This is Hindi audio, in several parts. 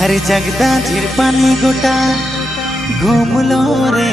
हरे जगदा झिर पानी गोटा घूम लो रे।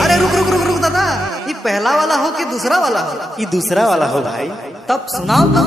अरे रुक रुक रुक रुक दादा। ये पहला वाला हो कि दूसरा वाला हो? ये दूसरा वाला हो भाई। तब सुनाओ तो।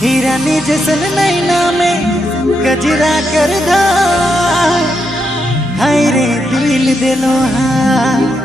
हिरानी जैसन नैना में गजरा कर दा। हाय रे दिल दिलो हाँ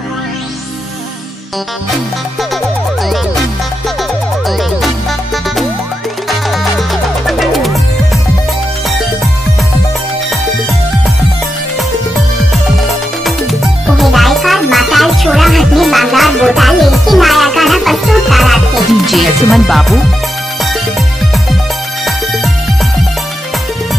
सुमन बाबू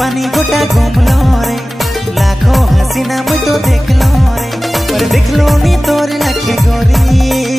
पानी गोटा घूम लो रे। लाखों हसीना में तो देख लो रे। पर देख लो नी तोरे लखे गोरी।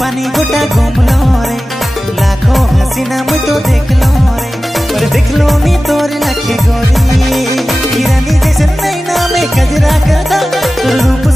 पानी गोटा घूम लो रे। लाखों हसीना में तो देख लो रे। पर देख लो नी तोर लखी गोरी। किरानी जैसे नैना में कजरा करता। तो रूप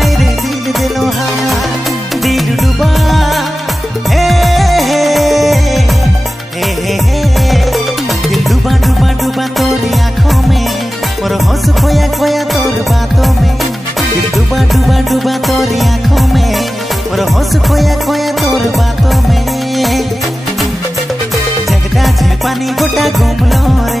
पानी गोटा घूम लो रे।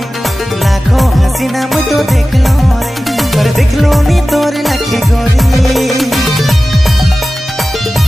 लाखों हसीना में तो देख लो रे। पर देख लो नी तोर लखे गोरी।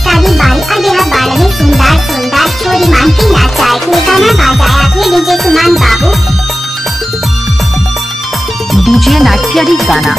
सारी बारी बाल बारह सुंदर सुंदर छोरी मानती नाचा एक गाना बजाया अपने डीजे सुमान बाबू। डीजे नाट्यरी गाना।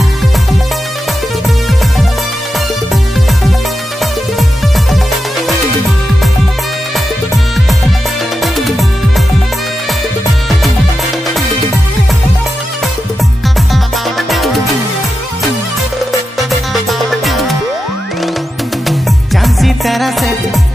झांसी तारा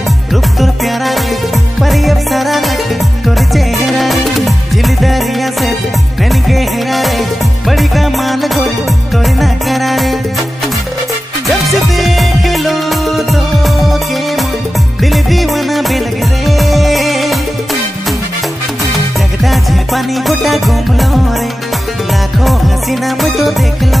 लाखों हसीना में तो देख लो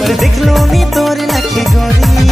पर देख लो नी तोरे लखे गोरी।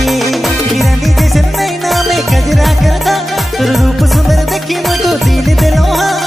हिरानी जैसे नैना में गजरा करदा तोर रूप सुंदर देखी मैं तो दिल दिलो हाँ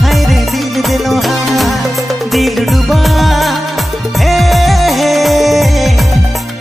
हाय रे दिल दिलो हाँ दिल डूबा। हे हे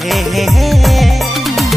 हे हे हे।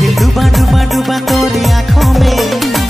दिल डूबा डूबा डूबा तोरी आँखों में।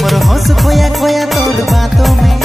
और होश खोया खोया तोर बातों में।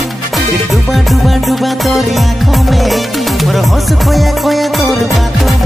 दिल डूबा डूबा डूबा तोरी आँखों में। और होश खोया खोया तोर बातों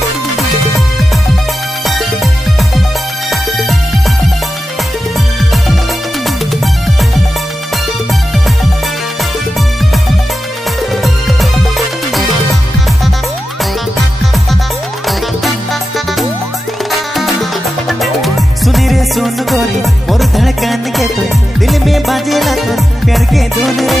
सुन गोरी मोर धड़कन के तो दिल में बाजे ला तो प्यार के धुन रे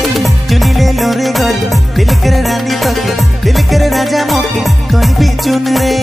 चुनी ले लो रे गोरी दिल कर रानी तो के दिल कर राजा मोके तो भी चुन रे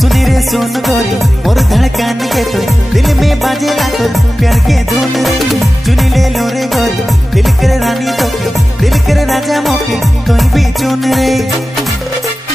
सुनी रे सुन गोरी मोर धड़कन के तो दिल में बाजे ला तो प्यार के धुन रे चुनी ले लो रे गोरी दिल कर रानी तो के दिल कर राजा मोके तो भी चुन रे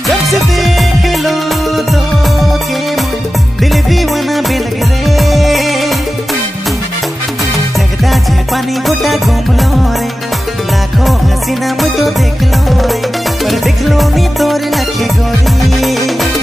जब से देख लो तो के दिल दीवाना बिन रे जगदा छे पानी गोटा घूम लो रे। लाखों हसीना मु तो देख लो रे। पर देख लो नी तोर लखे गोरी।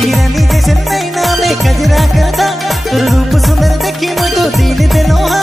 हीरानी जैसे नैना में कजरा करता। तोर रूप सुंदर देखी मु तो दिल दिलो हा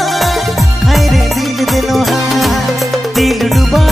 हाय रे दिल दिलो हा दिल डुबा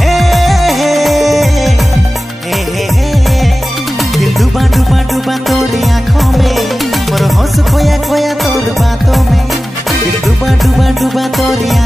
हे हे हे तो खोया खोया तोर बातों में। डूबा डूबा डूबा तोरी आँखों में